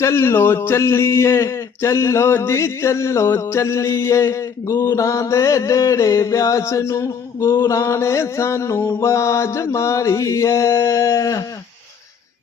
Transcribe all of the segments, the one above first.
ਚੱਲੋ ਚੱਲੀਏ ਚੱਲੋ ਜੀ ਚੱਲੋ ਚੱਲੀਏ। ਗੁਰਾਂ ਦੇ ਡੇੜੇ ਵਿਆਸ ਨੂੰ ਗੁਰਾਂ ਨੇ ਸਾਨੂੰ ਬਾਜ ਮਾਰੀ ਐ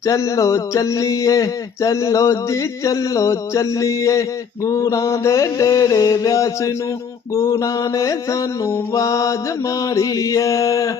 ਚੱਲੋ ਚੱਲੀਏ ਚੱਲੋ ਜੀ ਚੱਲੋ ਚੱਲੀਏ। ਗੁਰਾਂ ਦੇ ਡੇੜੇ ਵਿਆਸ ਨੂੰ ਗੁਰਾਂ ਨੇ ਸਾਨੂੰ ਬਾਜ ਮਾਰੀ ਐ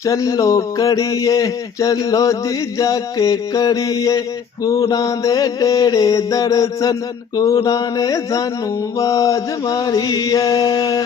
ਚੱਲੋ ਕੜੀਏ, ਚੱਲੋ ਜੀ ਜਾ ਕੇ ਕੜੀਏ। ਗੁਰਾਂ ਦੇ ਡੇੜੇ ਦਰਸ਼ਨ ਗੁਰਾਂ ਨੇ ਸਾਨੂੰ ਆਵਾਜ਼ ਮਾਰੀ ਐ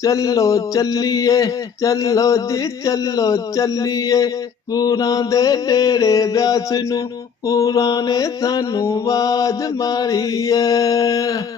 ਚੱਲੋ ਚੱਲੀਏ, ਚੱਲੋ ਜੀ, ਚੱਲੋ ਚੱਲੀਏ। ਗੁਰਾਂ ਦੇ ਡੇੜੇ ਵਿਆਸ ਨੂੰ ਗੁਰਾਂ ਨੇ ਸਾਨੂੰ ਆਵਾਜ਼ ਮਾਰੀ ਐ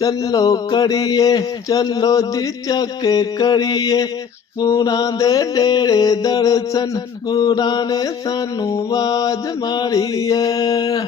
ਚੱਲੋ ਕੜੀਏ, ਚੱਲੋ ਜੀ ਚੱਕ ਕੜੀਏ। ਗੁਰਾਂ ਦੇ ਡੇਰੇ ਦਰਸ਼ਨ ਗੁਰਾਂ ਨੇ ਸਾਨੂੰ ਆਵਾਜ਼ ਮਾਰੀ ਐ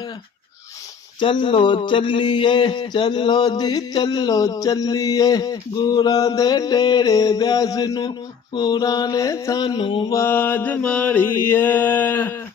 ਚੱਲੋ ਚੱਲੀਏ, ਚੱਲੋ ਜੀ ਚੱਲੋ ਚੱਲੀਏ। ਗੁਰਾਂ ਦੇ ਡੇਰੇ ਵਿਆਸ ਨੂੰ ਗੁਰਾਂ ਨੇ ਸਾਨੂੰ ਆਵਾਜ਼ ਮਾਰੀ ਐ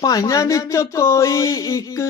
ਭਾਈਆਂ ਵਿੱਚੋਂ ਕੋਈ ਇੱਕ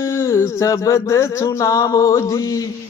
ਸ਼ਬਦ ਸੁਣਾਵੋ ਜੀ।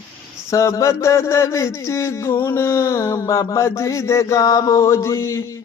ਸ਼ਬਦ ਦੇ ਵਿੱਚ ਗੁਣ ਬਾਬਾ ਜੀ ਦੇ ਗਾਵੋ ਜੀ।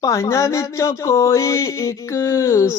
ਭਾਈਆਂ ਵਿੱਚੋਂ ਕੋਈ ਇੱਕ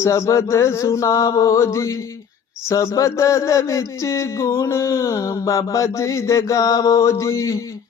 ਸ਼ਬਦ ਸੁਣਾਵੋ ਜੀ। ਸ਼ਬਦ ਦੇ ਵਿੱਚ ਗੁਣ ਬਾਬਾ ਜੀ ਦੇ ਗਾਵੋ ਜੀ।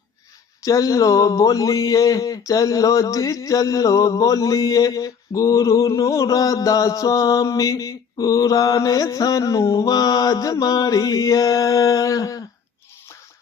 ਚੱਲੋ ਬੋਲੀਏ ਚੱਲੋ ਜੀ ਚੱਲੋ ਬੋਲੀਏ ਗੁਰੂ ਨੂੰ ਰਾਧਾ ਸੁਆਮੀ ਗੁਰਾਂ ਨੇ ਸਾਨੂੰ ਆਵਾਜ਼ ਮਾਰੀ ਐ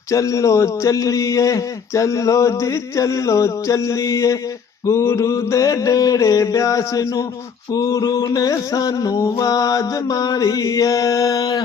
ਚੱਲੋ ਚੱਲੀਏ ਚੱਲੋ ਜੀ ਚੱਲੋ ਚੱਲੀਏ ਗੁਰੂ ਦੇ ਡੇੜੇ ਵਿਆਸ ਨੂੰ ਗੁਰੂ ਨੇ ਸਾਨੂੰ ਆਵਾਜ਼ ਮਾਰੀ ਐ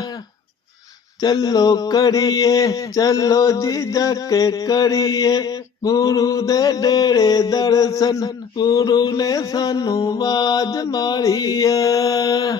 ਚੱਲੋ ਕੜੀਏ, ਚੱਲੋ ਜੀ ਜਾ ਕੇ ਕੜੀਏ। ਗੁਰੂ ਦੇ ਡੇੜੇ ਦਰਸ਼ਨ, ਗੁਰੂ ਨੇ ਸਾਨੂੰ ਆਵਾਜ਼ ਮਾਰੀ ਐ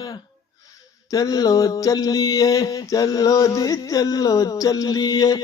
ਚੱਲੋ ਚੱਲੀਏ, ਚੱਲੋ ਜੀ, ਚੱਲੋ ਚੱਲੀਏ।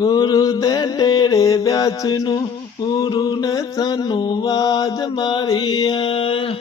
ਗੁਰੂ ਦੇ ਡੇਰੇ ਵਿਆਸ ਨੂੰ, ਗੁਰੂ ਨੇ ਸਾਨੂੰ ਆਵਾਜ਼ ਮਾਰੀ ਐ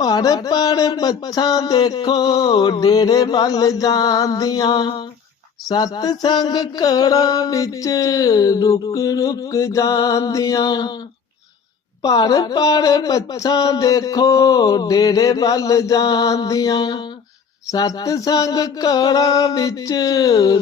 ਪੜ ਪੜ ਬੱਚਾ ਦੇਖੋ, ਡੇਰੇ ਵੱਲ ਜਾਂਦੀਆਂ। ਸਤ ਸੰਗ ਕੜਾਂ ਵਿੱਚ ਰੁਕ ਰੁਕ ਜਾਂਦੀਆਂ। ਪੜ ਪੜ ਬੱਚਾ ਦੇਖੋ, ਡੇਰੇ ਵੱਲ ਜਾਂਦੀਆਂ। ਸਤ ਸੰਗ ਕੜਾਂ ਵਿੱਚ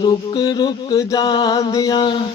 ਰੁਕ ਰੁਕ ਜਾਂਦੀਆਂ।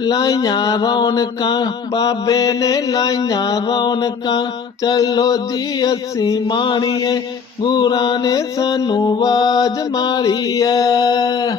ਲਾਈਆਂ ਰੌਣਕਾਂ ਬਾਬੇ ਨੇ ਲਾਈਆਂ ਰੌਣਕਾਂ। ਚੱਲੋ ਜੀ ਅਸੀਂ ਮਾਣੀਏ। ਗੁਰਾਂ ਨੇ ਸਾਨੂੰ ਆਵਾਜ਼ ਮਾਰੀ ਐ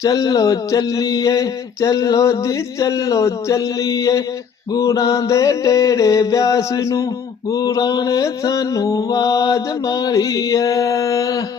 ਚੱਲੋ ਚੱਲੀਏ ਚੱਲੋ ਜੀ ਚੱਲੋ ਚੱਲੀਏ। ਗੁਰਾਂ ਦੇ ਡੇੜੇ ਵਿਆਸ ਨੂੰ ਗੁਰਾਂ ਨੇ ਸਾਨੂੰ ਆਵਾਜ਼ ਮਾਰੀ ਐ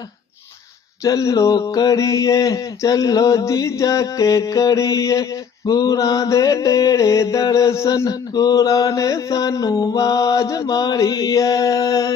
ਚੱਲੋ ਕੜੀਏ, ਚੱਲੋ ਜੀ ਜਾ ਕੇ ਕੜੀਏ। ਗੁਰਾਂ ਦੇ ਡੇੜੇ ਦਰਸ਼ਨ, ਗੁਰਾਂ ਨੇ ਸਾਨੂੰ ਆਵਾਜ਼ ਮਾਰੀ ਐ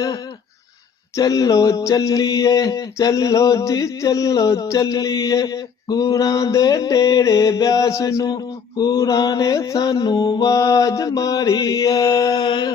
ਚੱਲੋ ਚੱਲੀਏ, ਚੱਲੋ ਜੀ, ਚੱਲੋ ਚੱਲੀਏ। ਗੁਰਾਂ ਦੇ ਡੇੜੇ ਬਿਆਸ ਨੂੰ, ਗੁਰਾਂ ਨੇ ਸਾਨੂੰ ਆਵਾਜ਼ ਮਾਰੀ ਐ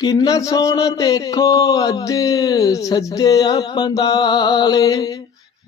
ਕਿੰਨਾ ਸੋਹਣਾ ਦੇਖੋ ਅੱਜ ਸੱਜਿਆ ਪੰਡਾਲੇ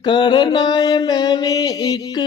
ਕਰਨਾ ਏ ਮੈਂ ਵੀ ਇੱਕ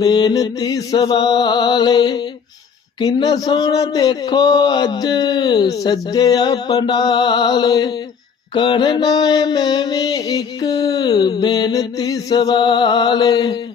ਬੇਨਤੀ ਸਵਾਲੇ। ਕਿੰਨਾ ਸੋਹਣਾ ਦੇਖੋ ਅੱਜ ਸੱਜਿਆ ਪੰਡਾਲੇ ਕਰਨਾ ਏ ਮੈਂ ਵੀ ਇੱਕ ਬੇਨਤੀ ਸਵਾਲੇ।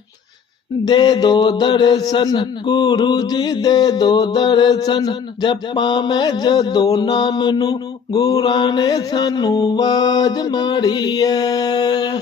ਦੇ ਦੋ ਦਰਸ਼ਨ, ਗੁਰੂ ਜੀ ਦੇ ਦੋ ਦਰਸ਼ਨ। ਜਪਾਂ ਮੈਂ ਜਦੋਂ ਨਾਮ ਨੂੰ, ਗੁਰਾਂ ਨੇ ਸਾਨੂੰ ਆਵਾਜ਼ ਮਾਰੀ ਐ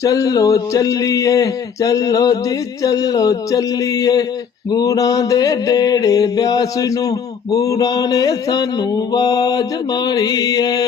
ਚੱਲੋ ਚੱਲੀਏ, ਚੱਲੋ ਜੀ, ਚੱਲੋ ਚੱਲੀਏ। ਗੁਰਾਂ ਦੇ ਡੇੜੇ ਬਿਆਸ ਨੂੰ, ਗੁਰਾਂ ਨੇ ਸਾਨੂੰ ਆਵਾਜ਼ ਮਾਰੀ ਐ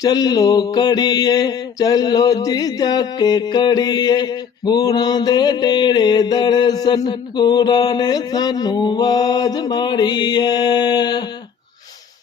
ਚੱਲੋ ਕੜੀਏ, ਚੱਲੋ ਜੀ ਜਾ ਕੇ ਕੜੀਏ। ਗੁਰਾਂ ਦੇ ਡੇਰੇ ਦਰਸ਼ਨ ਗੁਰਾਂ ਨੇ ਸਾਨੂੰ ਆਵਾਜ਼ ਮਾਰੀ ਐ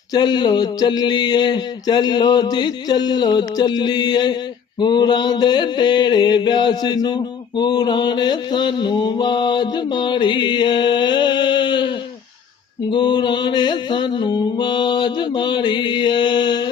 ਚੱਲੋ ਚੱਲੀਏ, ਚੱਲੋ ਜੀ, ਚੱਲੋ ਚੱਲੀਏ। ਗੁਰਾਂ ਦੇ ਡੇਰੇ ਵਿਆਸ ਨੂੰ ਗੁਰਾਂ ਨੇ ਸਾਨੂੰ ਆਵਾਜ਼ ਮਾਰੀ ਐ ਗੁਰਾਂ ਨੇ ਸਾਨੂੰ ਆਵਾਜ਼ ਮਾਰੀ ਐ